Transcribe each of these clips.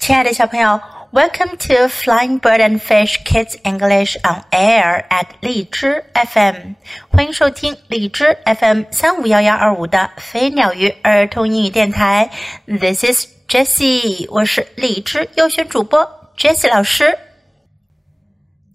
亲爱的小朋友，Welcome to Flying Bird and Fish Kids English on Air at 荔枝 FM，欢迎收听荔枝 FM 三五幺幺二五的飞鸟鱼儿童英语电台。This is Jessie，我是荔枝优选主播 Jessie 老师。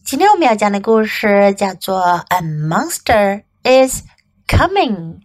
今天我们要讲的故事叫做《A Monster is Coming》，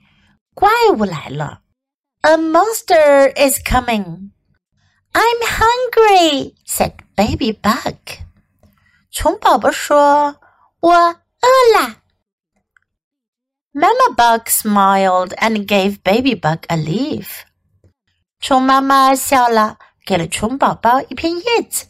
怪物来了。A monster is coming. I'm hungry," said Baby Bug. 虫宝宝说：“我饿了。” Mama Bug smiled and gave Baby Bug a leaf. 虫妈妈笑了，给了虫宝宝一片叶子。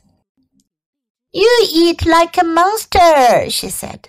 You eat like a monster," she said.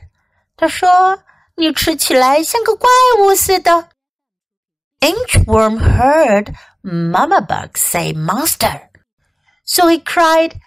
她说：“你吃起来像个怪物似的。” Inchworm heard Mama Bug say monster. So he cried,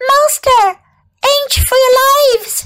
"Monster, inch for your lives!"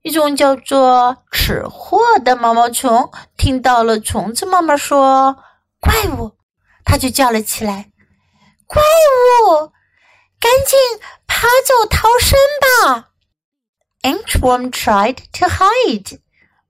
一种叫做尺蠖的毛毛虫听到了虫子妈妈说“怪物”，它就叫了起来：“怪物，赶紧爬走逃生吧！” Inchworm tried to hide,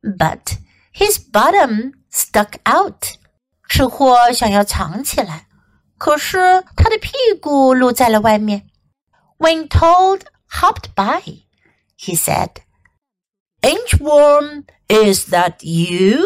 but his bottom stuck out. 吃货想要藏起来，可是他的屁股露在了外面。When Toad hopped by, he said, "Inchworm, is that you?"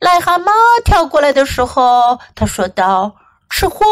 癞蛤蟆跳过来的时候，他说道：“吃货，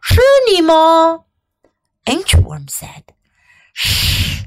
是你吗？”Inchworm said, "Shh,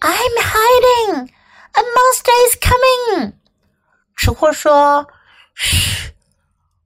I'm hiding. A monster is coming." 吃货说：“嘘，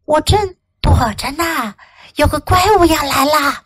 我正躲着呢。”有个怪物要来啦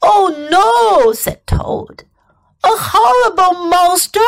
！Oh no! said Toad. A horrible monster!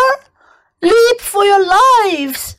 Leap for your lives!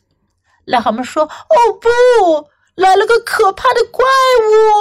癞蛤蟆说：“哦不，来了个可怕的怪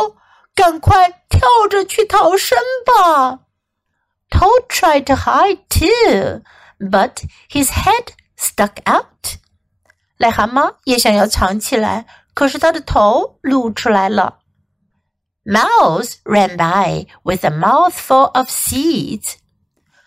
物，赶快跳着去逃生吧！” Toad tried to hide too, but his head stuck out. 癞蛤蟆也想要藏起来，可是他的头露出来了。Mouse ran by with a mouthful of seeds.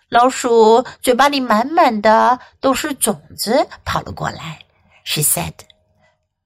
老鼠嘴巴里满满的都是种子，跑了过来。She said,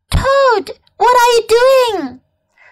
"Toad, what are you doing?"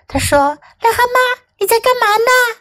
她说：“癞蛤蟆，你在干嘛呢？”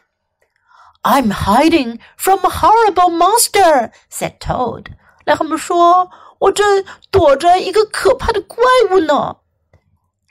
I'm hiding from a horrible monster," said Toad. 癞蛤蟆说：“我正躲着一个可怕的怪物呢。”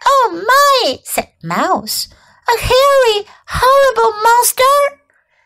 Oh my! said Mouse. A hairy, horrible monster!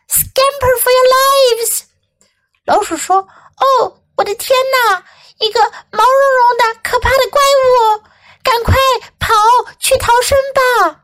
Scamper for your lives! 老鼠说：“哦，我的天哪！一个毛茸茸的可怕的怪物，赶快跑去逃生吧！”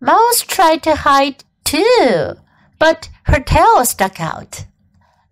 Mouse tried to hide too, but her tail stuck out.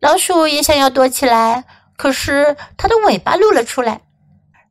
老鼠也想要躲起来，可是它的尾巴露了出来。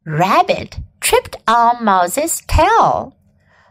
Rabbit tripped on Mouse's tail.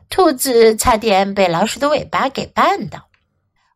兔子差点被老鼠的尾巴给绊倒。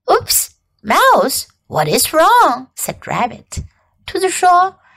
Oops, mouse, what is wrong? said Rabbit. 兔子说：“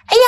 哎呀，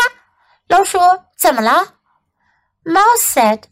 老鼠怎么了？”Mouse said,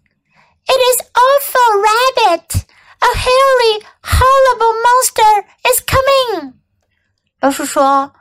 "It is awful, Rabbit. A hairy, horrible monster is coming." 老鼠说：“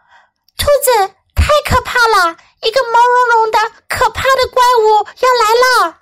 兔子太可怕了，一个毛茸茸的可怕的怪物要来了。”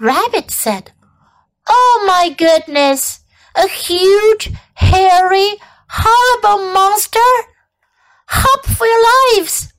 Rabbit said. Oh my goodness! A huge, hairy, horrible monster! Hop for your lives!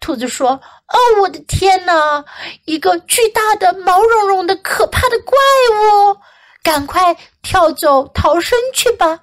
兔子说：“哦，我的天哪！一个巨大的、毛茸茸的、可怕的怪物！赶快跳走，逃生去吧！”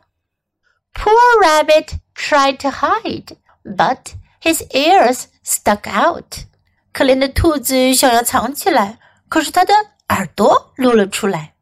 Poor rabbit tried to hide, but his ears stuck out. 可怜的兔子想要藏起来，可是它的耳朵露了出来。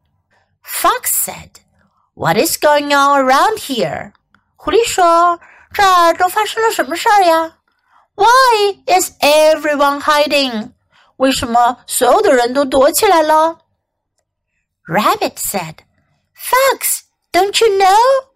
Fox said, "What is going on around here?" 狐狸说：“这儿都发生了什么事儿呀？Why is everyone hiding？为什么所有的人都躲起来了？”Rabbit said, "Fox, don't you know?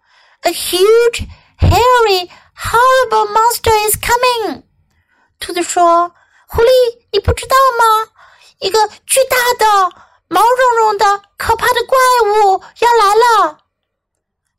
A huge, hairy, horrible monster is coming." 兔子说：“狐狸，你不知道吗？一个巨大的。” ”毛茸茸的可怕的怪物要来了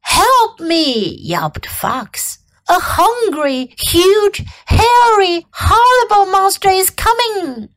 ！Help me! yelped Fox. A hungry, huge, hairy, horrible monster is coming!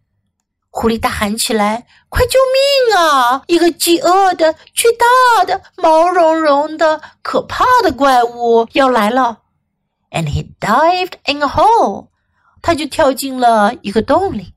狐狸大喊起来：“快救命啊！一个饥饿的、巨大的、毛茸茸的、可怕的怪物要来了！” And he dived in a hole. 他就跳进了一个洞里。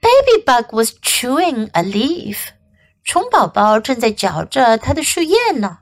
Baby bug was chewing a leaf. 虫宝宝正在嚼着它的树叶呢。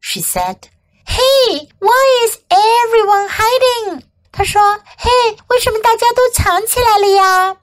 She said, "Hey, why is everyone hiding?" 她说：“嘿，为什么大家都藏起来了呀？”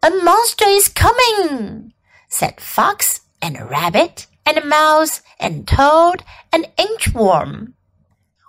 A monster is coming," said fox and a rabbit and a mouse and toad and inchworm.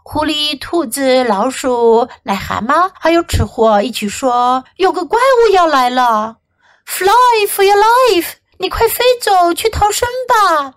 狐狸、兔子、老鼠、癞蛤蟆还有吃货一起说：“有个怪物要来了！Fly for your life！你快飞走去逃生吧！”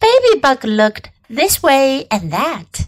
Baby bug looked this way and that。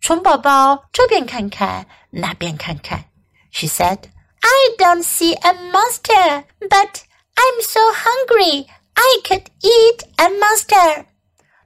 虫宝宝这边看看，那边看看。She said, "I don't see a monster, but I'm so hungry. I could eat a monster."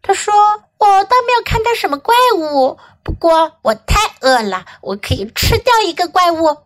他说：“我倒没有看到什么怪物。”不过我太饿了，我可以吃掉一个怪物。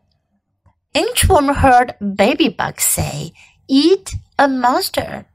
Inchworm heard Baby Bug say, "Eat a monster."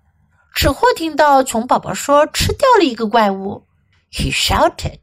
吃货听到虫宝宝说吃掉了一个怪物，He shouted,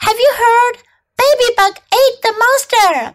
"Have you heard? Baby Bug ate the monster!"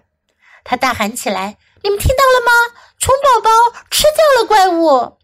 他大喊起来：“你们听到了吗？虫宝宝吃掉了怪物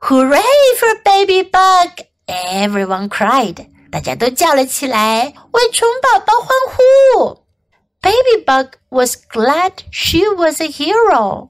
！”Hooray for Baby Bug! Everyone cried. 大家都叫了起来，为虫宝宝欢呼。Baby Bug was glad she was a hero。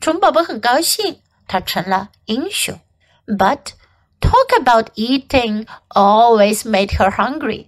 虫宝宝很高兴，她成了英雄。But talk about eating always made her hungry。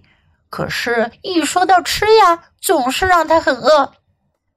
可是，一说到吃呀，总是让她很饿。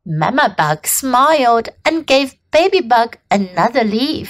Mama Bug smiled and gave Baby Bug another leaf。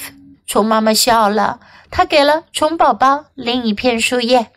虫妈妈笑了，她给了虫宝宝另一片树叶。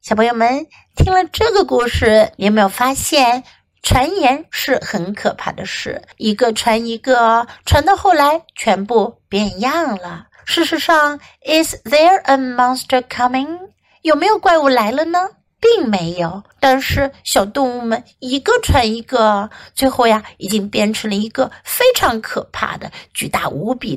小朋友们听了这个故事，你有没有发现传言是很可怕的事？一个传一个，传到后来全部变样了。事实上，Is there a monster coming？有没有怪物来了呢？并没有。但是小动物们一个传一个，最后呀，已经变成了一个非常可怕的、巨大无比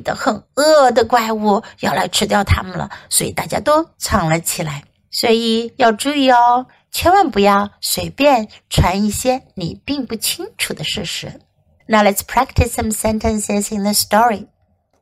的、很饿的怪物，要来吃掉它们了。所以大家都藏了起来。所以要注意哦，千万不要随便传一些你并不清楚的事实。Now let's practice some sentences in the story.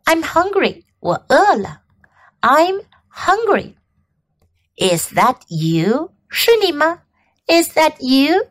I'm hungry. 我饿了。I'm hungry. Is that you? 是你吗？Is that you?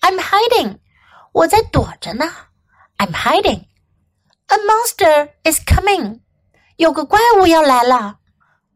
I'm hiding. 我在躲着呢。I'm hiding. A monster is coming. 有个怪物要来了。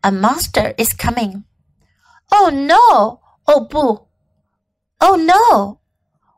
A monster is coming. Oh no! 哦不！Oh no!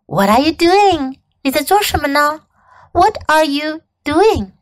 What are you doing? 你在做什么呢？What are you doing?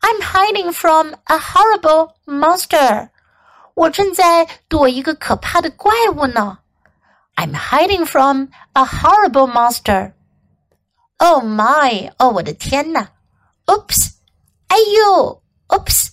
I'm hiding from a horrible monster. 我正在躲一个可怕的怪物呢。I'm hiding from a horrible monster. Oh my! 哦，我的天呐！Oops! 哎呦！Oops!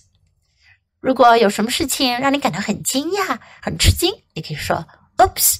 如果有什么事情让你感到很惊讶、很吃惊，你可以说 “Oops”，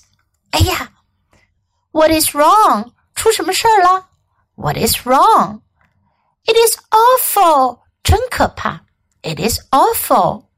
哎呀！What is wrong？出什么事儿了？What is wrong？It is awful，真可怕！It is awful。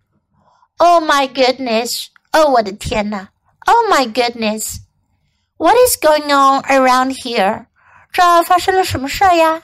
Oh my goodness！哦，我的天呐！Oh my goodness！What is going on around here？这儿发生了什么事儿呀？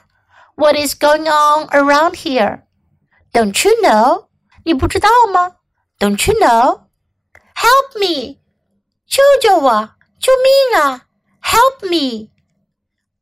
What is going on around here？Don't you know？你不知道吗？Don't you know? Help me！救救我！救命啊！Help me!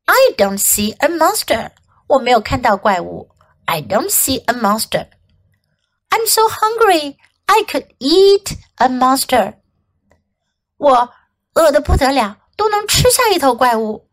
I don't see a monster. 我没有看到怪物。I don't see a monster. I'm so hungry. I could eat a monster. 我饿得不得了，都能吃下一头怪物。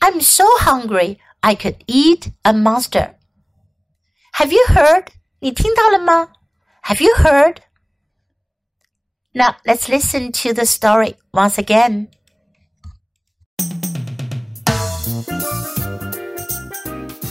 I'm so hungry. I could eat a monster. Have you heard? 你听到了吗？Have you heard? Now let's listen to the story once again.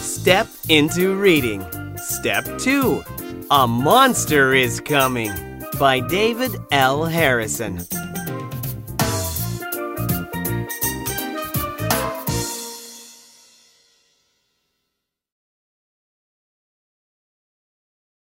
Step into reading. Step 2 a Monster is Coming by David L. Harrison.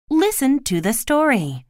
Listen to the story.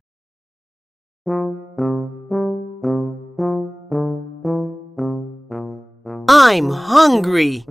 I'm hungry,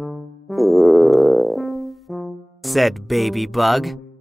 said Baby Bug.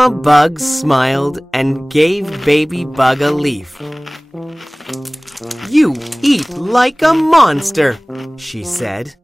Mama Bug smiled and gave Baby Bug a leaf. You eat like a monster, she said.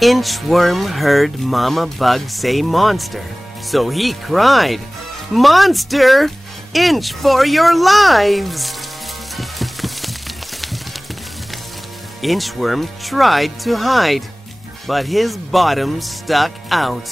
Inchworm heard Mama Bug say monster, so he cried, Monster! Inch for your lives! Inchworm tried to hide, but his bottom stuck out.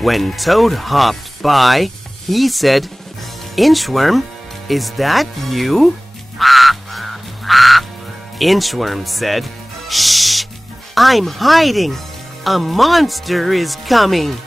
When Toad hopped by, he said, Inchworm, is that you? Inchworm said, Shh! I'm hiding! A monster is coming!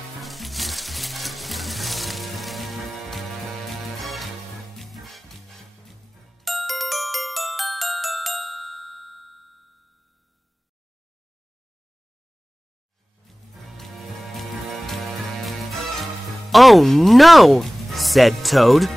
Oh no, said Toad.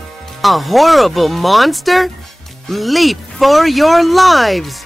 A horrible monster? Leap for your lives!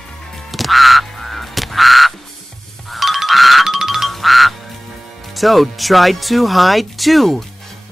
Toad tried to hide too,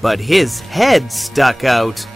but his head stuck out.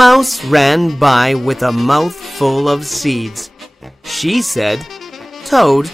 Mouse ran by with a mouthful of seeds. She said, Toad,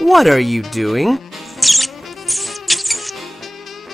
what are you doing?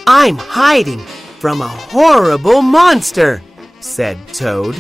I'm hiding from a horrible monster, said Toad.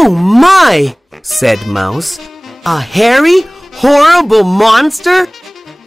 Oh my, said Mouse. A hairy, horrible monster?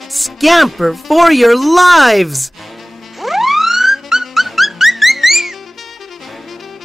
Scamper for your lives!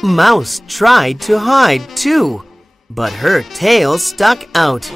Mouse tried to hide too, but her tail stuck out.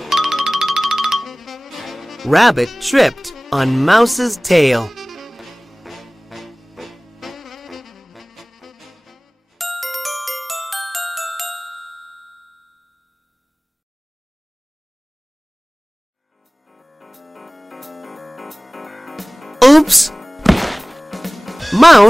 Rabbit tripped on Mouse's tail.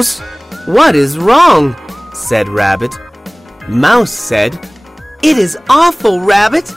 Mouse, what is wrong? said Rabbit. Mouse said, It is awful, Rabbit!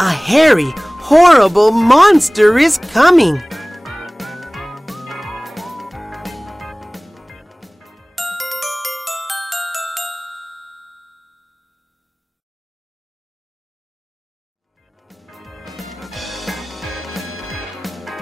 A hairy, horrible monster is coming!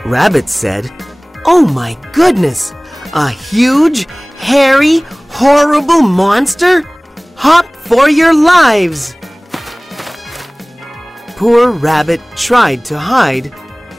Rabbit said, Oh my goodness! A huge, hairy, horrible monster? Hop for your lives! Poor Rabbit tried to hide,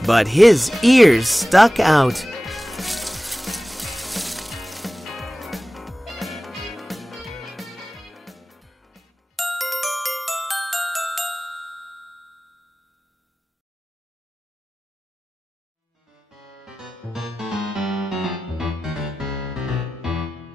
but his ears stuck out.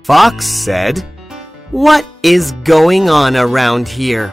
Fox said, What is going on around here?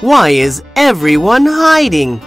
Why is everyone hiding?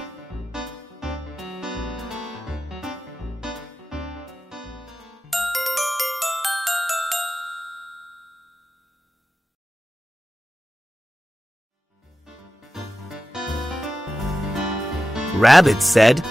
Rabbit said,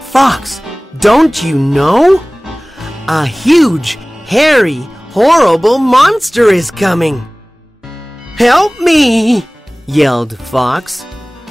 Fox, don't you know? A huge, hairy, horrible monster is coming. Help me! yelled Fox.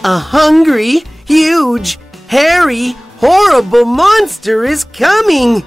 A hungry, huge, hairy, horrible monster is coming!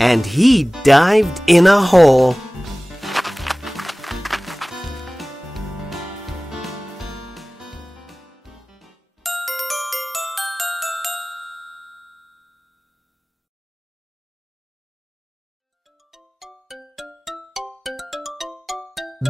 And he dived in a hole.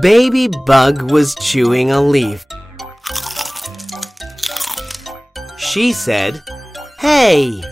Baby Bug was chewing a leaf. She said, Hey,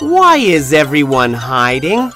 why is everyone hiding?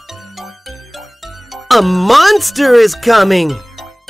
A monster is coming,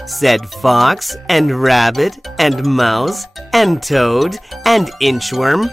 said Fox and Rabbit and Mouse and Toad and Inchworm.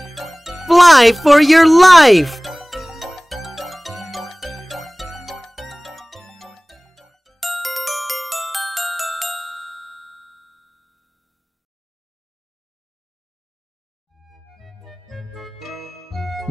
Fly for your life!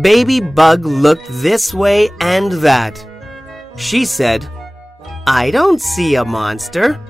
Baby Bug looked this way and that. She said, I don't see a monster.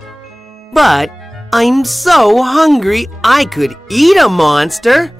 But I'm so hungry I could eat a monster.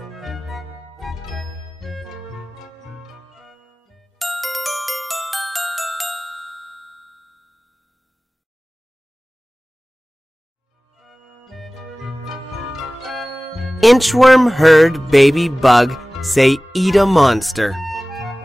Inchworm heard Baby Bug say eat a monster.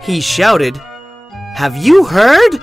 He shouted, Have you heard?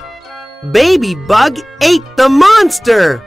Baby Bug ate the monster!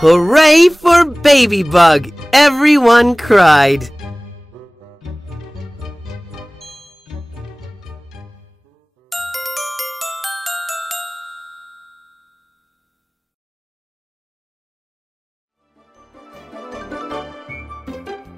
Hooray for Baby Bug! Everyone cried.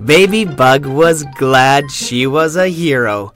Baby Bug was glad she was a hero.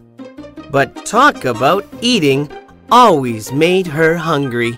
But talk about eating always made her hungry.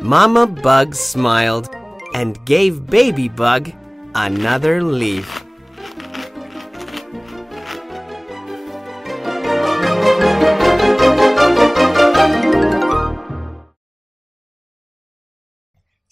Mama Bug smiled and gave Baby Bug another leaf.